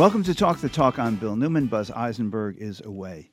Welcome to Talk the Talk. I'm Bill Newman. Buzz Eisenberg is away.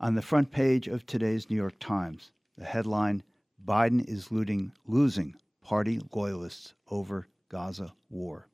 On the front page of today's New York Times, the headline Biden is looting, losing party loyalists over Gaza war.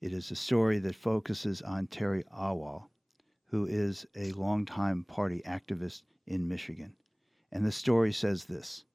It is a story that focuses on Terry Awal, who is a longtime party activist in Michigan. And the story says this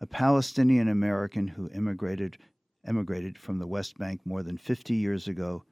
A Palestinian American who immigrated, emigrated from the West Bank more than 50 years ago,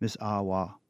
Ms. Awal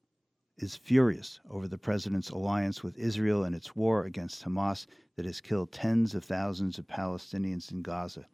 is furious over the president's alliance with Israel and its war against Hamas that has killed tens of thousands of Palestinians in Gaza.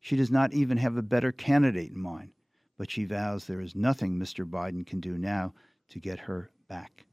She does not even have a better candidate in mind, but she vows there is nothing Mr. Biden can do now to get her back.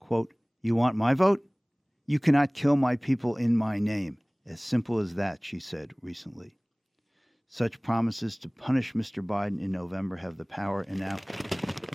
Quote, You want my vote? You cannot kill my people in my name. As simple as that, she said recently. Such promises to punish Mr. Biden in November have the power, and now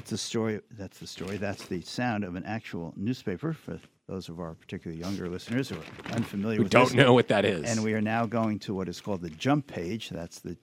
that's the story. That's the story. That's the sound of an actual newspaper for those of our particularly younger listeners who are unfamiliar Who with don't this. know what that is. And we are now going to what is called the jump page. That's the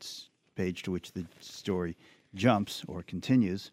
page to which the story jumps or continues.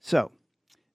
So,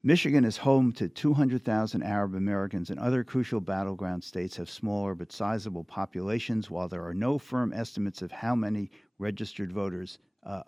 Michigan is home to 200,000 Arab Americans, and other crucial battleground states have smaller but sizable populations. While there are no firm estimates of how many registered voters uh,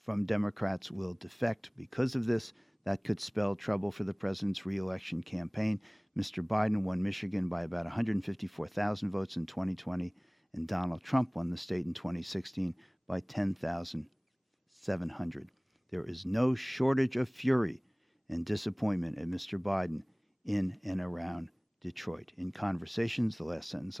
from Democrats will defect because of this, that could spell trouble for the president's reelection campaign. Mr. Biden won Michigan by about 154,000 votes in 2020, and Donald Trump won the state in 2016 by 10,700. There is no shortage of fury and disappointment at Mr. Biden in and around Detroit. In conversations, the last sentence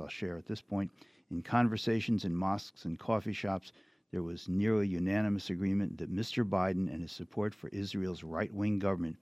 I'll share at this point, in conversations in mosques and coffee shops, there was nearly unanimous agreement that Mr. Biden and his support for Israel's right wing government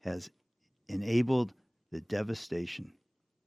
has enabled the devastation,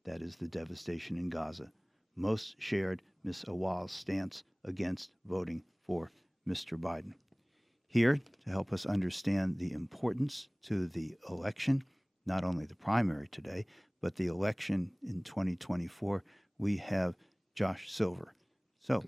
that is, the devastation in Gaza. Most shared Ms. Awal's stance against voting for Mr. Biden. Here to help us understand the importance to the election, not only the primary today, but the election in 2024, we have Josh Silver. So.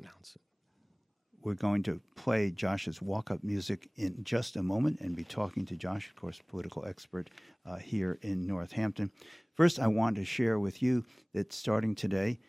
We're going to play Josh's walk up music in just a moment and be talking to Josh, of course, political expert uh, here in Northampton. First, I want to share with you that starting today,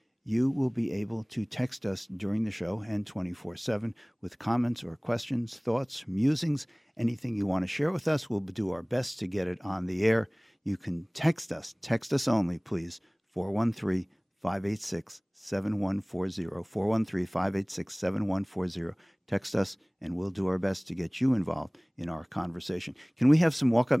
you will be able to text us during the show and 24 7 with comments or questions, thoughts, musings, anything you want to share with us. We'll do our best to get it on the air. You can text us, text us only, please, 413 586 7140. 413 586 7140. Text us, and we'll do our best to get you involved in our conversation. Can we have some walk up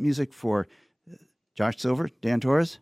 music for uh, Josh Silver, Dan Torres?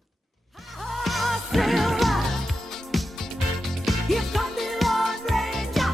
Here come the Lone Ranger.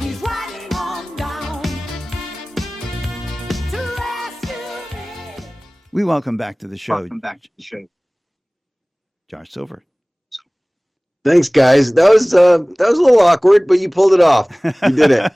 He's riding on down to rescue me. We welcome back to the show Welcome back to the show. Josh Silver. Thanks, guys. That was uh, that was a little awkward, but you pulled it off. You did it.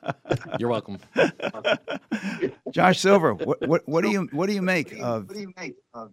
You're welcome. Josh Silver, what, what, what do you what do you make of What do you make of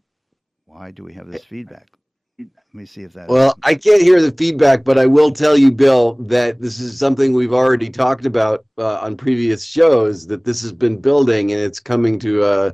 why do we have this feedback? Let me see if that Well, I can't hear the feedback, but I will tell you, Bill, that this is something we've already talked about uh, on previous shows. That this has been building and it's coming to a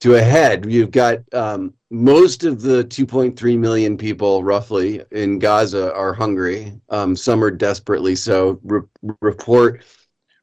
to a head. You've got um, most of the 2.3 million people, roughly, in Gaza are hungry. Um, some are desperately so. Re- report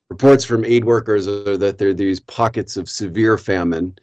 reports from aid workers are that there are these pockets of severe famine.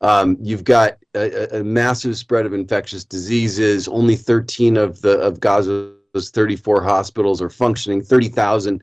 Um, you've got a, a- massive spread of infectious diseases. Only 13 of the of Gaza's 34 hospitals are functioning. 30,000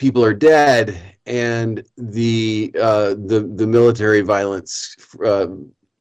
people are dead, and the uh, the the military violence uh,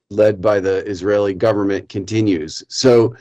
led by the Israeli government continues. So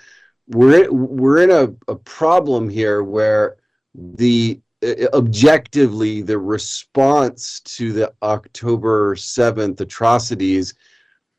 we're we're in a, a problem here where the uh, objectively the response to the October 7th atrocities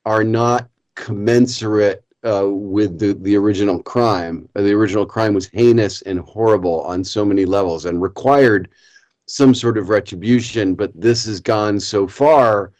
are not commensurate uh, with the, the original crime. The original crime was heinous and horrible on so many levels and required some sort of retribution, but this has gone so far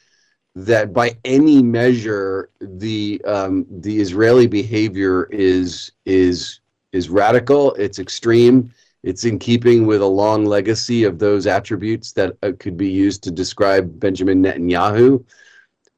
that by any measure the um, the Israeli behavior is is is radical, it's extreme, it's in keeping with a long legacy of those attributes that uh, could be used to describe Benjamin Netanyahu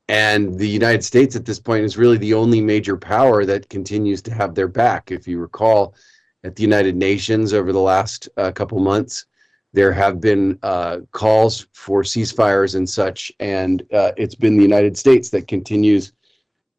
And the United States at this point is really the only major power that continues to have their back. If you recall, at the United Nations over the last uh, couple months, there have been uh, calls for ceasefires and such, and uh, it's been the United States that continues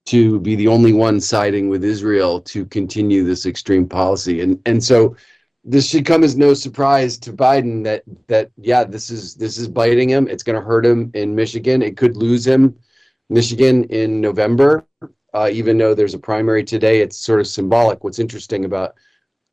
to be the only one siding with Israel to continue this extreme policy. And and so this should come as no surprise to Biden that that yeah, this is this is biting him. It's going to hurt him in Michigan. It could lose him Michigan in November. Uh, even though there's a primary today, it's sort of symbolic. What's interesting about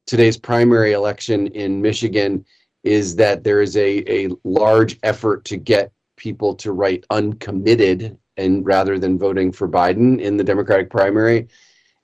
today's primary election in Michigan is that there is a, a large effort to get people to write uncommitted and rather than voting for Biden in the Democratic primary.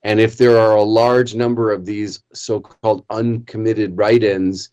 And if there are a large number of these so-called uncommitted write-ins,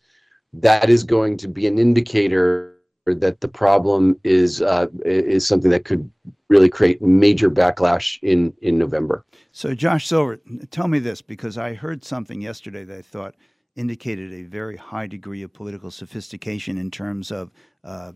that is going to be an indicator that the problem is uh, is something that could really create major backlash in in November. So, Josh Silver, tell me this because I heard something yesterday that I thought indicated a very high degree of political sophistication in terms of uh,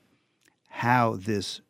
how this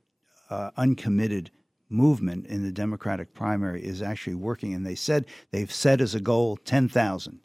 uh, uncommitted movement in the Democratic primary is actually working. And they said they've set as a goal 10,000.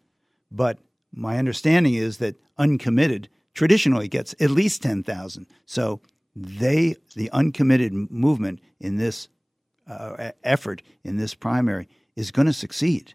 But my understanding is that uncommitted traditionally gets at least 10,000. So they, the uncommitted movement in this uh, effort, in this primary, is going to succeed.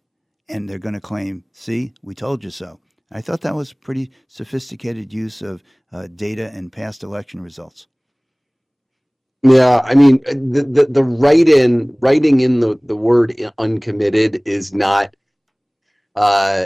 And they're going to claim, see, we told you so. I thought that was pretty sophisticated use of uh, data and past election results. Yeah, I mean the the, the write in writing in the, the word uncommitted is not uh,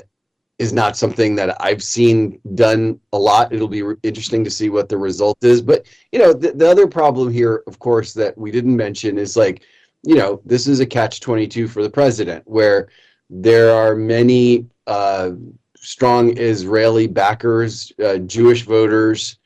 is not something that I've seen done a lot. It'll be re- interesting to see what the result is. But you know, the, the other problem here, of course, that we didn't mention is like, you know, this is a catch twenty two for the president, where there are many uh, strong Israeli backers, uh, Jewish voters,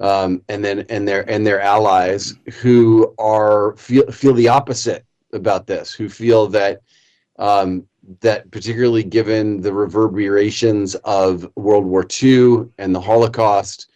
um, and then and their and their allies who are feel feel the opposite about this, who feel that um, that particularly given the reverberations of World War II and the Holocaust,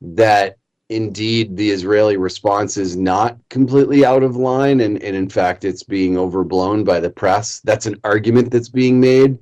that indeed the Israeli response is not completely out of line, and, and in fact it's being overblown by the press. That's an argument that's being made.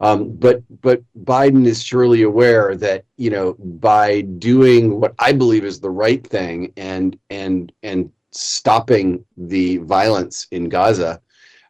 Um, but but Biden is surely aware that you know by doing what I believe is the right thing and and and stopping the violence in Gaza,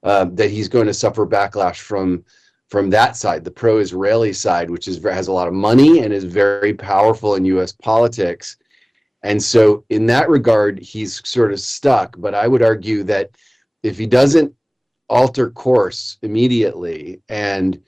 uh, that he's going to suffer backlash from from that side, the pro-Israeli side, which is has a lot of money and is very powerful in U.S. politics. And so, in that regard, he's sort of stuck. But I would argue that if he doesn't alter course immediately and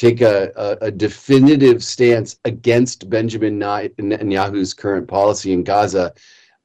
take a, a, a, definitive stance against Benjamin Netanyahu's current policy in Gaza,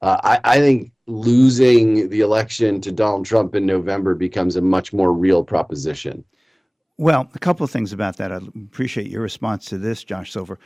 uh, I, I, think losing the election to Donald Trump in November becomes a much more real proposition. Well, a couple of things about that. I appreciate your response to this, Josh Silver.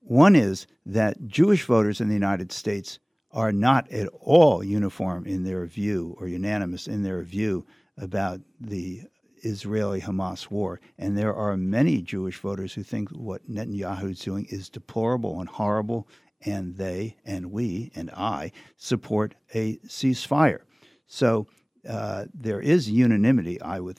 One is that Jewish voters in the United States are not at all uniform in their view or unanimous in their view about the Israeli Hamas war. And there are many Jewish voters who think what Netanyahu is doing is deplorable and horrible, and they and we and I support a ceasefire. So uh, there is unanimity, I would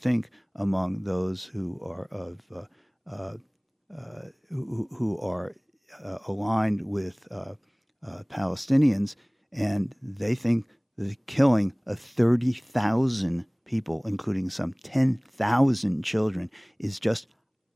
think, among those who are of uh, uh, uh who, who, are uh, aligned with uh, Palestinians, and they think the killing of thirty thousand people, including some 10,000 children, is just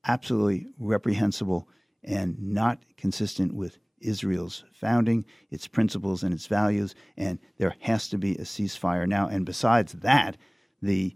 absolutely reprehensible and not consistent with Israel's founding, its principles, and its values. And there has to be a ceasefire now. And besides that, the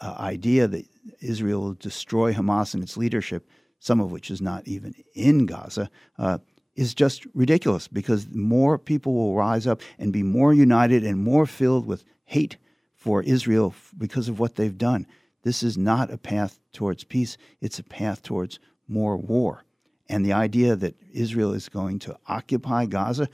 uh, idea that Israel will destroy Hamas and its leadership, some of which is not even in Gaza, uh, is just ridiculous because more people will rise up and be more united and more filled with hate for Israel because of what they've done. This is not a path towards peace, it's a path towards more war. And the idea that Israel is going to occupy Gaza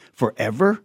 forever,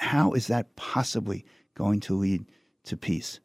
how is that possibly going to lead to peace?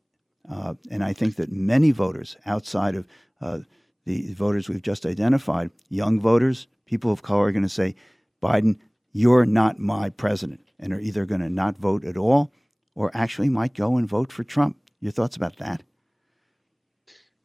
Uh, and I think that many voters outside of uh, the voters we've just identified, young voters, people of color, are going to say, Biden, you're not my president, and are either going to not vote at all or actually might go and vote for Trump Your thoughts about that?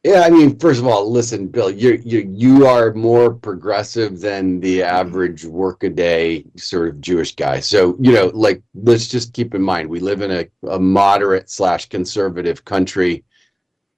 Yeah, I mean, first of all, listen, Bill, you you you are more progressive than the mm-hmm. average workaday sort of Jewish guy. So, you know, like let's just keep in mind we live in a, a moderate slash conservative country,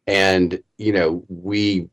and you know, we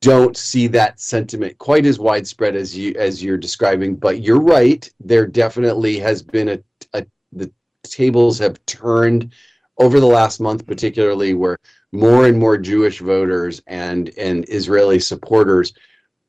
don't see that sentiment quite as widespread as you as you're describing, but you're right. There definitely has been a, a the tables have turned over the last month, particularly where more and more Jewish voters and and Israeli supporters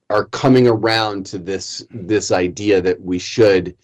are coming around to this this idea that we should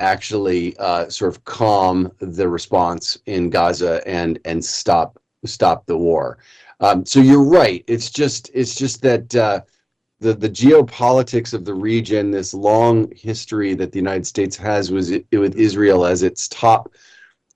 actually uh, sort of calm the response in Gaza and and stop stop the war. Um, so you're right. It's just it's just that uh, the the geopolitics of the region, this long history that the United States has with Israel as its top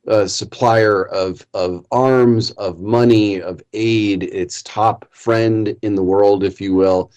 uh, supplier of of arms, of money, of aid, its top friend in the world, if you will.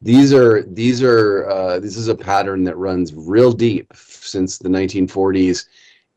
These are these are uh, this is a pattern that runs real deep since the 1940s,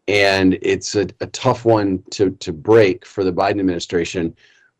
and it's a, a tough one to to break for the Biden administration,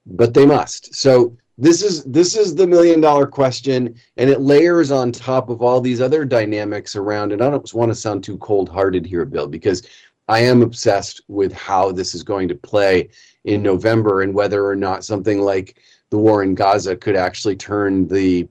but they must. So this is this is the million dollar question and it layers on top of all these other dynamics around and i don't want to sound too cold hearted here bill because I am obsessed with how this is going to play in November and whether or not something like the war in Gaza could actually turn the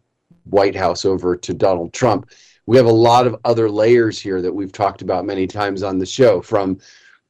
White House over to Donald Trump. We have a lot of other layers here that we've talked about many times on the show from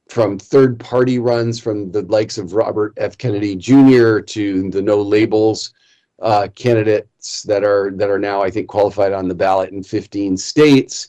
from third party runs from the likes of Robert F. Kennedy Jr. to the no labels uh, candidates that are that are now I think qualified on the ballot in 15 states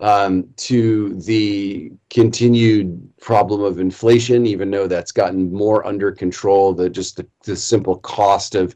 um, to the continued problem of inflation, even though that's gotten more under control. The just the, the simple cost of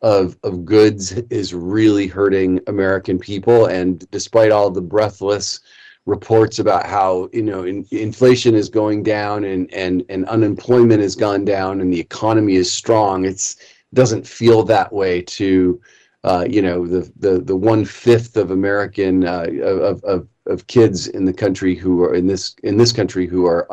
of of goods is really hurting American people, and despite all the breathless reports about how you know in, inflation is going down and and and unemployment has gone down and the economy is strong, it's doesn't feel that way to uh, you know the the the one fifth of American uh, of, of of kids in the country who are in this in this country who are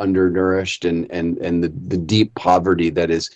undernourished and and and the, the deep poverty that is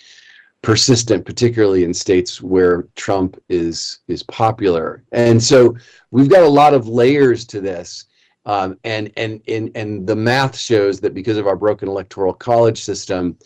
persistent particularly in states where Trump is is popular. And so we've got a lot of layers to this um, and and and and the math shows that because of our broken electoral college system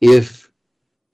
if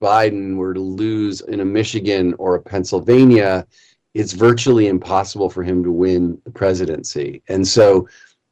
Biden were to lose in a Michigan or a Pennsylvania it's virtually impossible for him to win the presidency. And so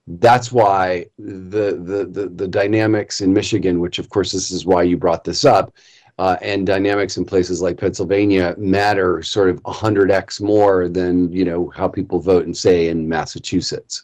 that's why the, the, the, the, dynamics in Michigan, which of course this is why you brought this up, uh, and dynamics in places like Pennsylvania matter sort of 100x more than, you know, how people vote and say in Massachusetts.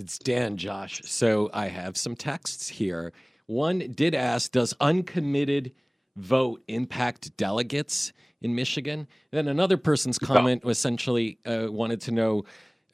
It's Dan, Josh. So I have some texts here. One did ask Does uncommitted vote impact delegates? in Michigan. Then another person's comment essentially uh, wanted to know,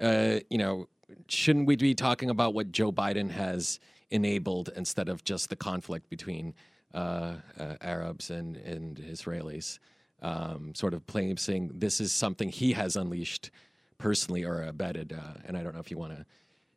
uh, you know, shouldn't we be talking about what Joe Biden has enabled instead of just the conflict between uh, uh Arabs and, and Israelis? Um, sort of playing, saying this is something he has unleashed personally or abetted. Uh, and I don't know if you want to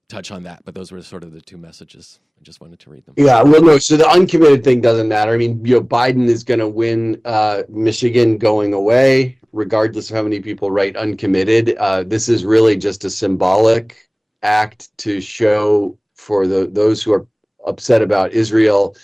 touch on that, but those were sort of the two messages. I just wanted to read them. Yeah, well, no. So the uncommitted thing doesn't matter. I mean, you know, Biden is going to win uh, Michigan going away, regardless of how many people write uncommitted. Uh, this is really just a symbolic act to show for the those who are upset about Israel,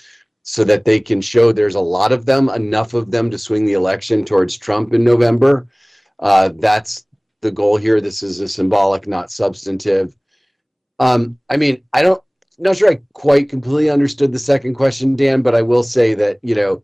so that they can show there's a lot of them, enough of them to swing the election towards Trump in November. Uh, that's the goal here. This is a symbolic, not substantive. Um, I mean, I don't not sure I quite completely understood the second question, Dan, but I will say that, you know,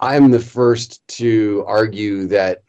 I'm the first to argue that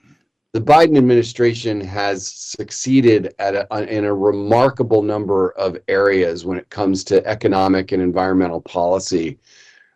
the Biden administration has succeeded at a, in a remarkable number of areas when it comes to economic and environmental policy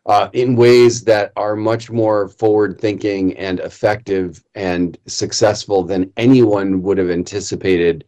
uh, in ways that are much more forward thinking and effective and successful than anyone would have anticipated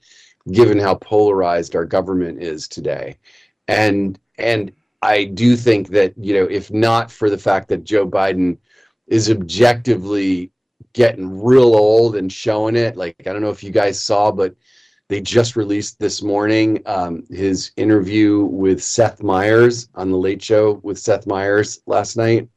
given how polarized our government is today. And and I do think that, you know, if not for the fact that Joe Biden is objectively getting real old and showing it, like I don't know if you guys saw, but they just released this morning um, his interview with Seth Meyers on the Late Show with Seth Meyers last night,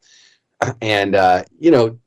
and uh, you know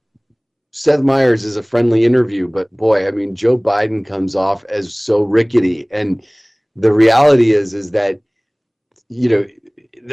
Seth Meyers is a friendly interview, but boy, I mean, Joe Biden comes off as so rickety, and the reality is, is that you know,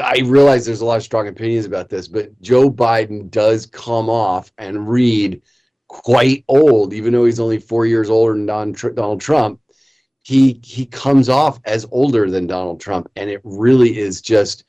I realize there's a lot of strong opinions about this, but Joe Biden does come off and read quite old, even though he's only four years older than Don, Donald Trump. He he comes off as older than Donald Trump, and it really is just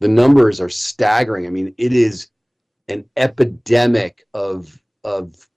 the numbers are staggering. I mean, it is an epidemic of of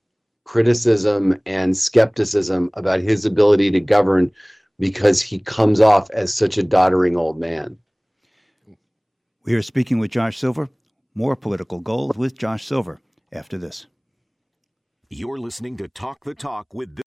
criticism and skepticism about his ability to govern because he comes off as such a doddering old man. We are speaking with Josh Silver. More political gold with Josh Silver after this. You're listening to Talk the Talk with Bill.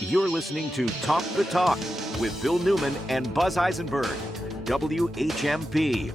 You're listening to Talk the Talk with Bill Newman and Buzz Eisenberg, WHMP.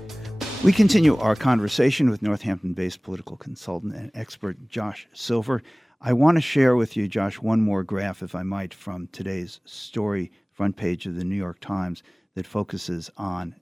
We continue our conversation with Northampton based political consultant and expert Josh Silver. I want to share with you, Josh, one more graph, if I might, from today's story, front page of the New York Times, that focuses on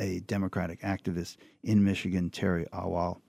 a Democratic activist in Michigan, Terry Awal.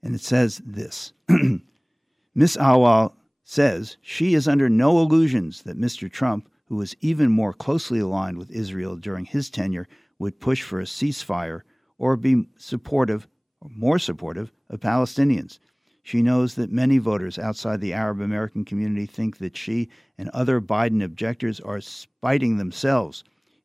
And it says this Miss Awal says she is under no illusions that Mr. Trump, who was even more closely aligned with Israel during his tenure, would push for a ceasefire or be supportive, or more supportive, of Palestinians. She knows that many voters outside the Arab American community think that she and other Biden objectors are spiting themselves,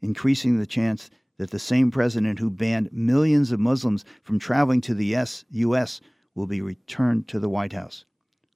increasing the chance that the same president who banned millions of Muslims from traveling to the U.S. will be returned to the White House.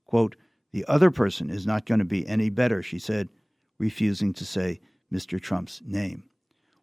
Quote, the other person is not going to be any better, she said, refusing to say Mr. Trump's name.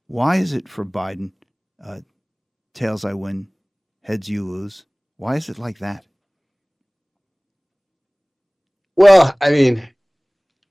Why is it for Biden, uh, tails I win, heads you lose? Why is it like that? Well, I mean,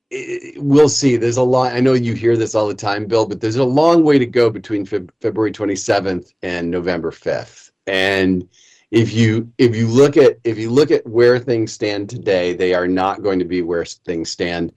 it, we'll see. There's a lot. I know you hear this all the time, Bill, but there's a long way to go between Fe- February 27th and November 5th. And if you if you look at if you look at where things stand today, they are not going to be where things stand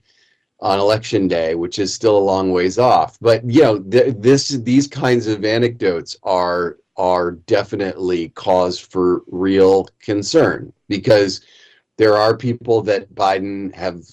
on election day, which is still a long ways off. But you know, th- this these kinds of anecdotes are are definitely cause for real concern because there are people that Biden have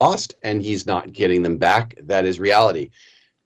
lost and he's not getting them back. That is reality.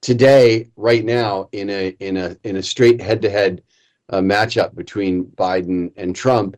Today, right now, in a in a in a straight head-to-head uh, matchup between Biden and Trump,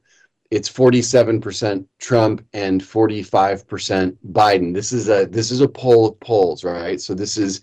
it's 47% Trump and 45% Biden. This is a this is a poll of polls, right? So this is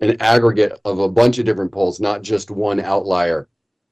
an aggregate of a bunch of different polls, not just one outlier.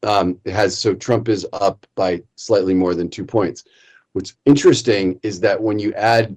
Um, has so Trump is up by slightly more than two points. What's interesting is that when you add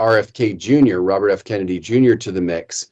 RFK Jr., Robert F. Kennedy Jr. to the mix,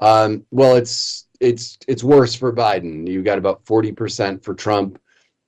um, well, it's it's it's worse for Biden. You've got about 40% for Trump,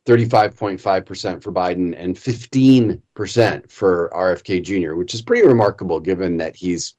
35.5% for Biden, and 15% for RFK Jr., which is pretty remarkable given that he's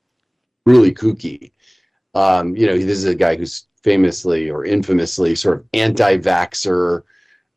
really kooky. Um, you know, this is a guy who's famously or infamously sort of anti-vaxer,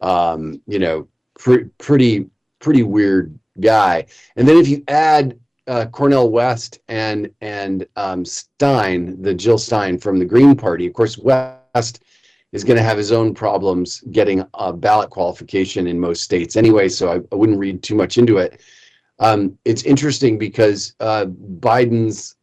um, you know, pre- pretty pretty weird guy. And then if you add uh, Cornel West and and um, Stein, the Jill Stein from the Green Party, of course, West is going to have his own problems getting a ballot qualification in most states anyway. So I, I wouldn't read too much into it. Um, it's interesting because uh, Biden's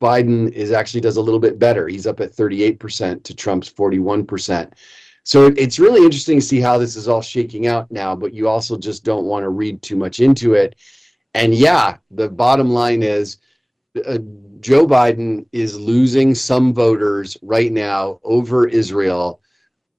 Biden is actually does a little bit better. He's up at 38% to Trump's 41%. So it's really interesting to see how this is all shaking out now, but you also just don't want to read too much into it. And yeah, the bottom line is uh, Joe Biden is losing some voters right now over Israel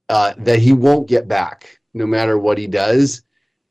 uh, that he won't get back no matter what he does.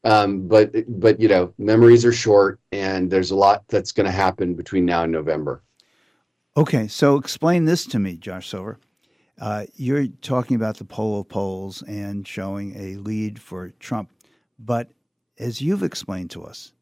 Um, but but you know, memories are short, and there's a lot that's going to happen between now and November. Okay, so explain this to me, Josh Silver. Uh, you're talking about the poll of polls and showing a lead for Trump. But as you've explained to us,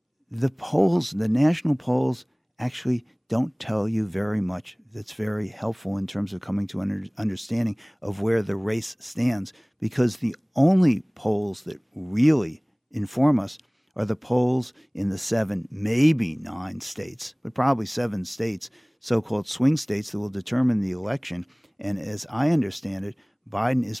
the polls, the national polls, actually don't tell you very much that's very helpful in terms of coming to an understanding of where the race stands because the only polls that really inform us are the polls in the seven, maybe nine states, but probably seven states, so called swing states that will determine the election. And as I understand it, Biden is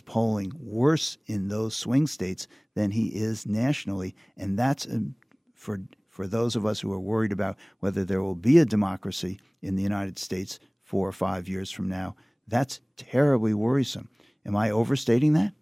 polling worse in those swing states than he is nationally, and that's um, for for those of us who are worried about whether there will be a democracy in the United States four or five years from now, that's terribly worrisome. Am I overstating that?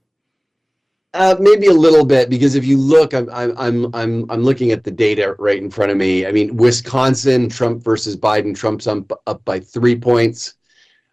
Uh, maybe a little bit because if you look, I'm I'm I'm I'm I'm looking at the data right in front of me. I mean, Wisconsin, Trump versus Biden, Trump's up up by three points.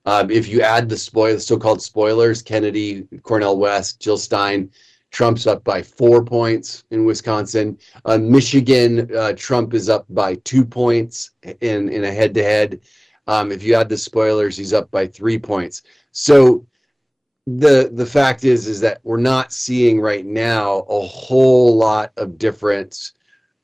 Um, if you add the spoil, so-called spoilers, Kennedy, Cornel West, Jill Stein, Trump's up by four points in Wisconsin. Uh, Michigan, uh, Trump is up by two points in in a head-to-head. Um, if you add the spoilers, he's up by three points. So the the fact is is that we're not seeing right now a whole lot of difference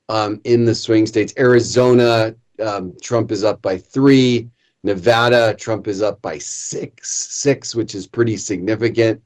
um, in the swing states. Arizona, um, Trump is up by three. Nevada, Trump is up by six, six, which is pretty significant.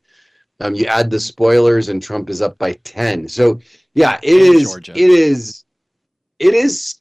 Um, you add the spoilers, and Trump is up by ten. So yeah, it And is. Georgia. It is. It is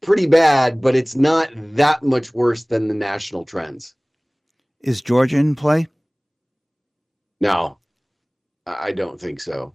pretty bad, but it's not that much worse than the national trends. Is Georgia in play? No, I don't think so.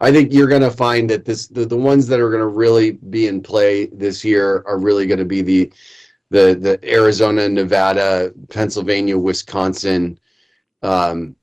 I think you're going to find that this the, the ones that are going to really be in play this year are really going to be the the the Arizona, Nevada, Pennsylvania, Wisconsin, um,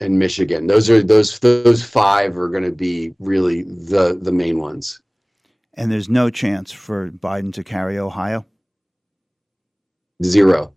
and Michigan. Those are those those five are going to be really the the main ones. And there's no chance for Biden to carry Ohio? Zero.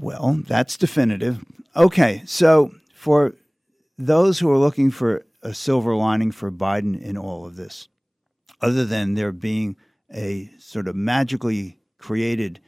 Well, that's definitive. Okay, so for those who are looking for a silver lining for Biden in all of this, other than there being a sort of magically created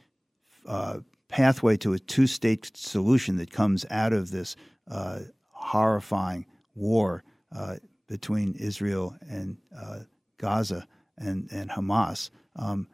uh, pathway to a two state solution that comes out of this uh, horrifying war uh, between Israel and uh, Gaza and, and Hamas. Um,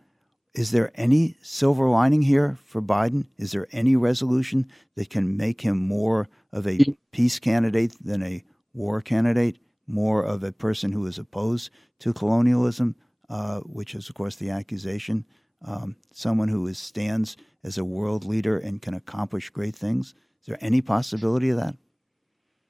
is there any silver lining here for Biden? Is there any resolution that can make him more of a peace candidate than a war candidate, more of a person who is opposed to colonialism, uh, which is, of course, the accusation, um, someone who is, stands as a world leader and can accomplish great things? Is there any possibility of that?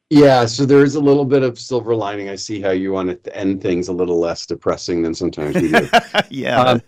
Yeah, so there is a little bit of silver lining. I see how you want to end things a little less depressing than sometimes we do. yeah. Um,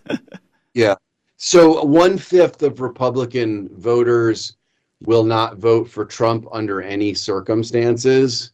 Yeah. So one fifth of Republican voters will not vote for Trump under any circumstances.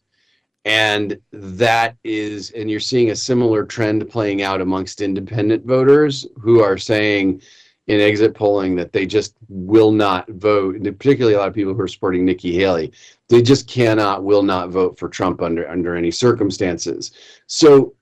And that is, and you're seeing a similar trend playing out amongst independent voters who are saying in exit polling that they just will not vote, particularly a lot of people who are supporting Nikki Haley. They just cannot, will not vote for Trump under under any circumstances. So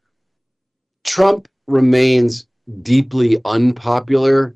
Trump remains deeply unpopular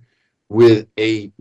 with a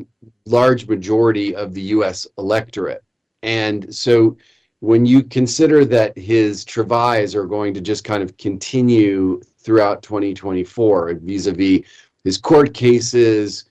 large majority of the US electorate. And so when you consider that his travails are going to just kind of continue throughout 2024 vis-a-vis his court cases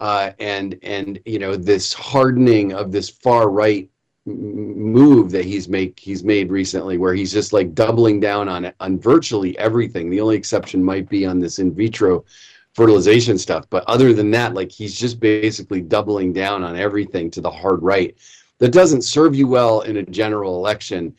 uh, and and you know this hardening of this far right move that he's make he's made recently where he's just like doubling down on it on virtually everything. The only exception might be on this in vitro fertilization stuff but other than that like he's just basically doubling down on everything to the hard right that doesn't serve you well in a general election.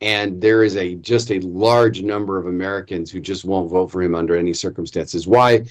And there is a just a large number of Americans who just won't vote for him under any circumstances. Why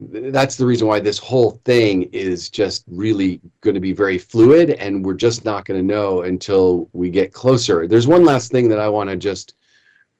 that's the reason why this whole thing is just really going to be very fluid and we're just not going to know until we get closer. There's one last thing that i want to just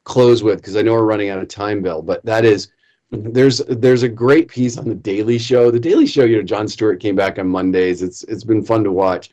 close with because i know we're running out of time bill but that is there's there's a great piece on the daily show. The daily show you know jon stewart came back on mondays. It's it's been fun to watch.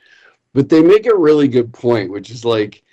But they make a really good point which is like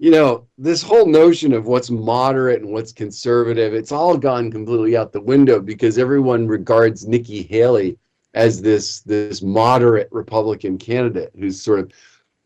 you know this whole notion of what's moderate and what's conservative it's all gone completely out the window because everyone regards nikki haley as this this moderate republican candidate who's sort of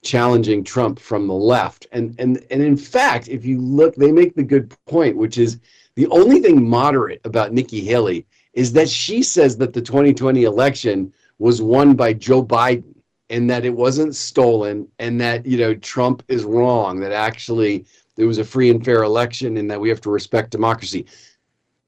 challenging trump from the left. And and and in fact if you look they make the good point which is the only thing moderate about nikki haley is that she says that the 2020 election was won by joe biden and that it wasn't stolen and that you know Trump is wrong that actually there was a free and fair election and that we have to respect democracy.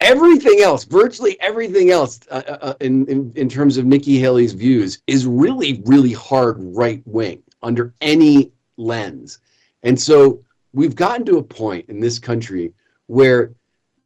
Everything else virtually everything else uh, uh, in, in in terms of Nikki Haley's views is really really hard right wing under any lens. And so we've gotten to a point in this country where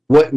what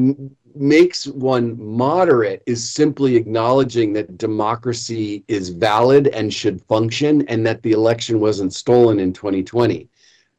makes one moderate is simply acknowledging that democracy is valid and should function and that the election wasn't stolen in 2020.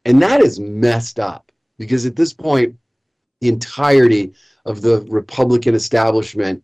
And that is messed up because at this point, the entirety of the Republican establishment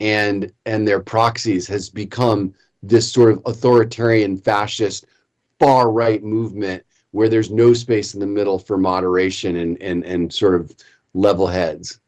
and and their proxies has become this sort of authoritarian fascist far right movement where there's no space in the middle for moderation and and, and sort of level heads.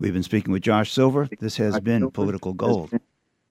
We've been speaking with Josh Silver. This has been Political Gold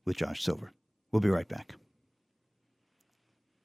with Josh Silver. We'll be right back.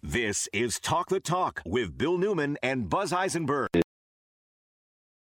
This is Talk the Talk with Bill Newman and Buzz Eisenberg.